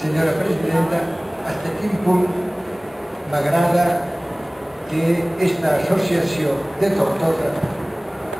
senyora presidenta, hasta quin punt m'agrada que aquesta associació de Tortosa,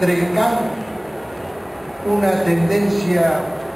trencant una tendència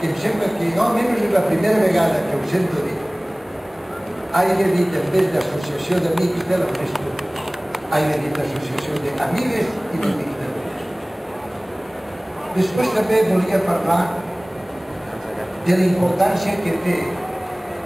que em sembla que almenys és la primera vegada que ho sento dir, hagi dit en vez d'associació d'amics de la festa, hagi dit associació d'amigues i d'amics de la festa. Després també volia parlar de la importància que té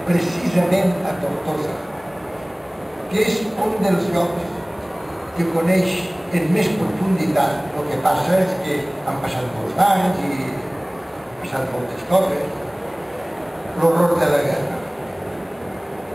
precisament a Tortosa, que és un dels llocs que coneix en més profunditat. El que passa és que han passat molts anys i han passat moltes coses, l'horror de la guerra.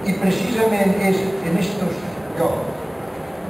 I precisament és en aquests llocs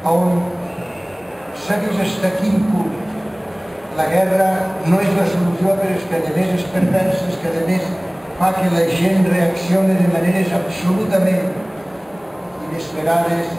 on s'ha vist fins a quin punt la guerra no és la solució, però és que a més és perversa, és que a més fa que la gent reaccioni de maneres absolutament inesperades,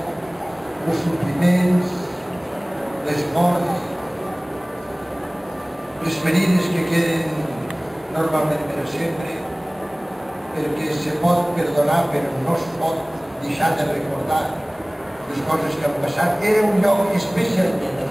els sofriments, les morts, les ferides que queden normalment per sempre, perquè se pot perdonar però no es pot deixar de recordar les coses que han passat. Era un lloc especialment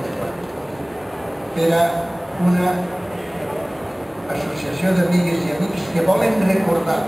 per a una associació d'amigues i amics que volen recordar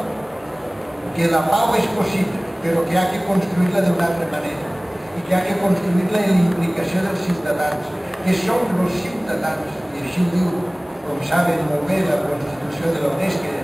que la pau és possible, però que ha que construir-la d'una altra manera i que ha que construir-la en l'implicació dels ciutadans, que són els ciutadans, i així ho diu, com saben molt bé la Constitució de l'UNESCO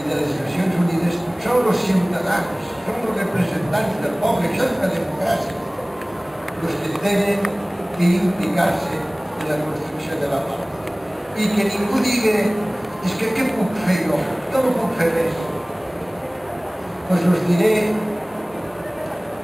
i de les Nacions Unides, són els ciutadans, són els representants del poble, això és la democràcia, els que tenen que implicar-se en la construcció de la pau. I que ningú digui és que què puc fer jo? Jo no puc fer res. Doncs us diré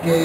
que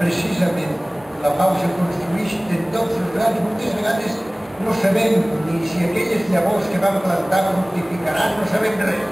precisament la pau se construeix en tots els grans. Moltes vegades no sabem ni si aquelles llavors que vam plantar fructificaran, no sabem res.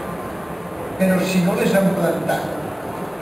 Però si no les han plantat,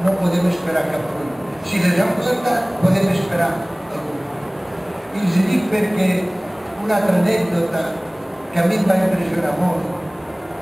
no podem esperar cap fruit. Si les han plantat, podem esperar algun. I els dic perquè una altra anècdota que a mi em va impressionar molt.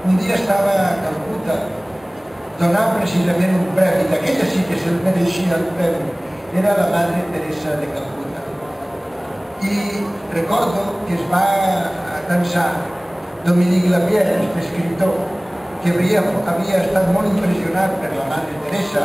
Un dia estava a Calcuta donant precisament un premi, d'aquella sí que se'l mereixia el premi, era la Madre Teresa de Calcuta. I recordo que es va dansar Dominique Lapierre, aquest escriptor, que havia, havia estat molt impressionat per la Madre Teresa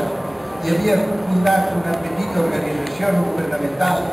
i havia fundat una petita organització no governamental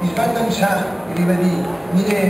i es va dansar i li va dir mire,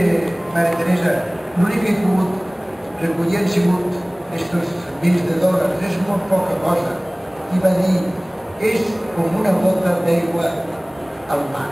Mare Teresa, que he pogut recollir han sigut estos mils de dòlars, és molt poca cosa. I va dir, és com una gota d'aigua al mar.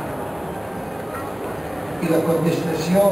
I la contestació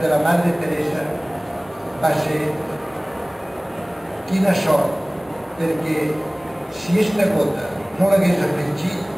de la Mare Teresa va ser quina sort, perquè si aquesta gota no l'hagués afegit,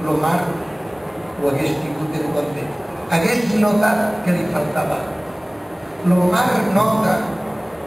el mar ho hagués tingut en compte. Hagués notat que li faltava el mar nota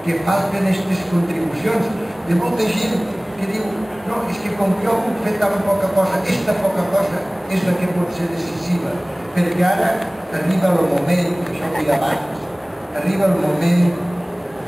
que falten aquestes contribucions. De molta gent que diu no, és que com jo puc fer tan poca cosa, aquesta poca cosa és la que pot ser decisiva, perquè ara arriba el moment, que hi abans, arriba el moment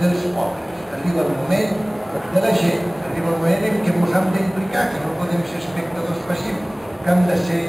dels pobres, arriba el moment de la gent, arriba el moment en què ens hem d'implicar, que no podem ser espectadors passius, que hem de ser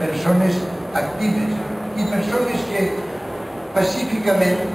persones actives. I persones que pacíficament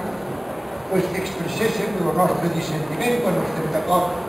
pues, expresséssim el nostre dissentiment quan no estem d'acord.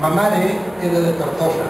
Ma mare era de Tortosa.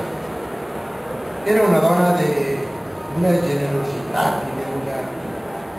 Era una dona d'una generositat, una,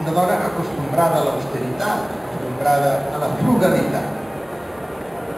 una dona acostumbrada a l'austeritat, acostumbrada a la frugalitat.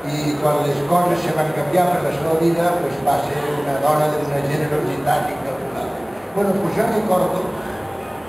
I quan les coses se van canviar per la seva vida, pues, va ser una dona d'una generositat incalculable. Bueno, pues jo recordo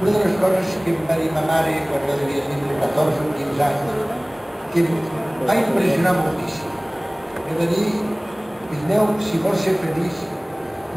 una de les coses que em va dir ma mare quan jo devia tenir 14 o 15 anys, que va impressionar moltíssim. He de dir, fill meu, si vols ser feliç,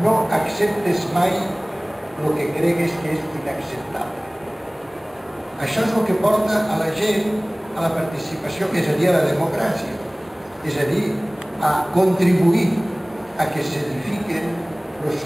no acceptes mai el que cregues que és inacceptable. Això és el que porta a la gent a la participació, és a dir, a la democràcia. És a dir, a contribuir a que s'edifiquen els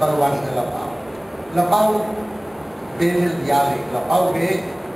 baluars de la pau. La pau ve del diàleg, la pau ve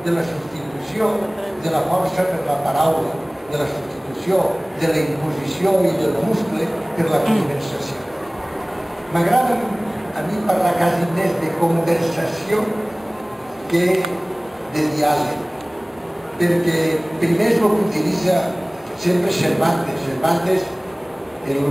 de la substitució de la força per la paraula, de la substitució, de la imposició i del muscle per la conversació. M'agrada a mi parlar quasi més de conversació que de diàleg, perquè primer és el que utilitza sempre Cervantes. Cervantes, en,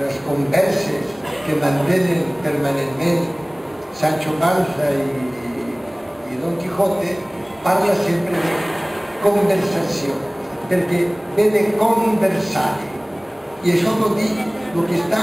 les converses que mantenen permanentment Sancho Panza i, i Don Quijote, parla sempre de conversació, perquè ve de conversar. I això vol dir el que està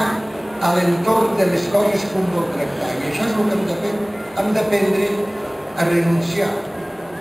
a l'entorn de les coses que un vol tractar. I això és el que hem de fer. Hem d'aprendre a renunciar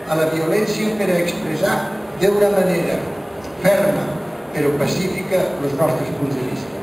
a la violència per a expressar d'una manera ferma però pacífica els nostres punts de vista.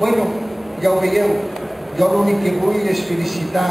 Bueno, ja ho veieu, jo l'únic que vull és felicitar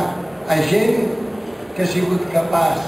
a gent que ha sigut capaç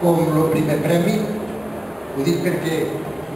com el primer premi, ho dic perquè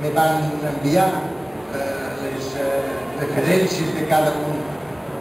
me van enviar eh, les eh, referències de cada un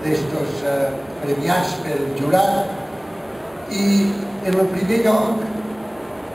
d'estos eh, premiats pel jurat i en el primer lloc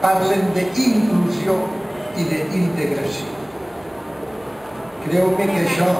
parlen d'inclusió i d'integració. Creu-me que això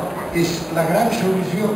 és la gran solució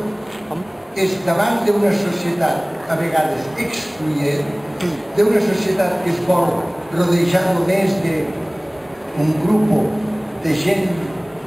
és davant d'una societat a vegades excloent, d'una societat que es vol rodejar només d'un grup de gent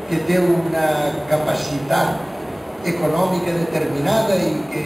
que té una capacitat econòmica determinada i que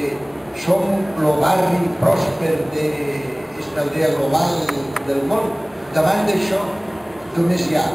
som el barri pròsper de l'aldea global del món. Davant d'això només hi ha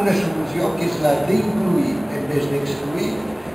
una solució que és la d'incluir en vez d'excluir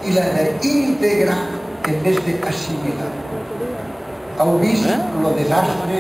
i la d'integrar en vez d'assimilar. Heu vist ¿Eh? el desastre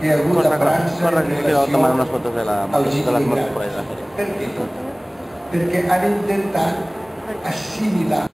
que hi ha hagut a França corre, que quiero tomar unas fotos de, la, de las motos por ahí de la han intentat assimilar